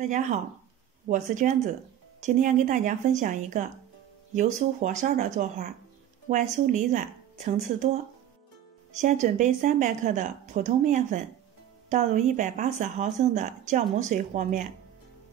大家好，我是娟子，今天给大家分享一个油酥火烧的做法，外酥里软，层次多。先准备三百克的普通面粉，倒入一百八十毫升的酵母水和面，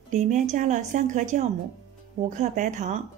里面加了三克酵母，五克白糖，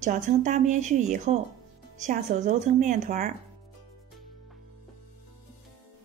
搅成大面絮以后，下手揉成面团儿。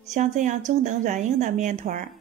像这样中等软硬的面团儿。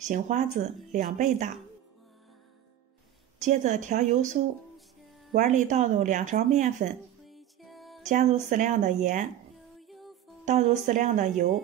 醒花子两倍大。接着调油酥，碗里倒入两勺面粉，加入适量的盐，倒入适量的油，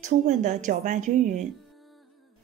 充分的搅拌均匀，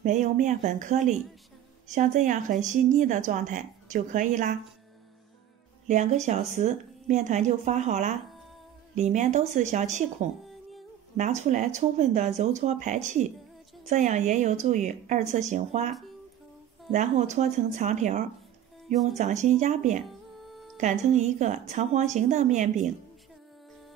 没有面粉颗粒，像这样很细腻的状态就可以啦。两个小时，面团就发好啦，里面都是小气孔，拿出来充分的揉搓排气。这样也有助于二次醒花，然后搓成长条，用掌心压扁，擀成一个长方形的面饼，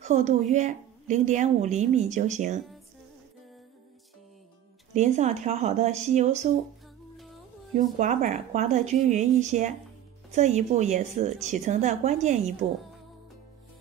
厚度约零点五厘米就行。淋上调好的吸油酥，用刮板刮得均匀一些，这一步也是起层的关键一步。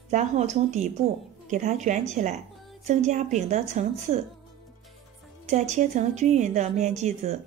然后从底部给它卷起来，增加饼的层次。再切成均匀的面剂子，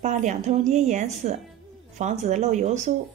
把两头捏严实，防止漏油酥。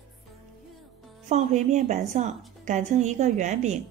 放回面板上擀成一个圆饼，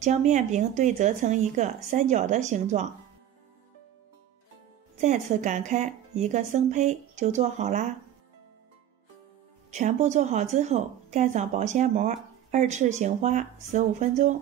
将面饼对折成一个三角的形状。再次擀开一个生胚就做好啦。全部做好之后，盖上保鲜膜，二次醒花十五分钟。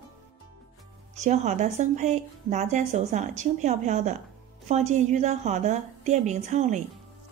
削好的生胚拿在手上轻飘飘的，放进预热好的电饼铛里，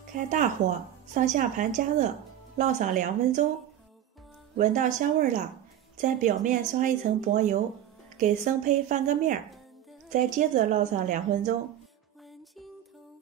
开大火上下盘加热，烙上两分钟。闻到香味了，在表面刷一层薄油，给生胚翻个面儿，再接着烙上两分钟。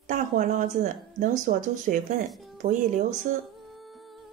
大火烙制能锁住水分，不易流失。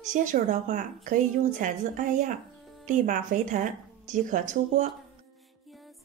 新手的话可以用铲子按压，立马回弹即可出锅。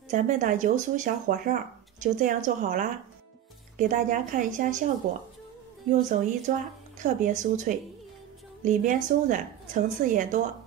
咱们的油酥小火烧就这样做好啦，给大家看一下效果。用手一抓，特别酥脆，里面松软，层次也多，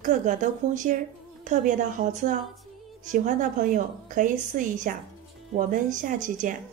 个个都空心儿，特别的好吃哦。喜欢的朋友可以试一下。我们下期见。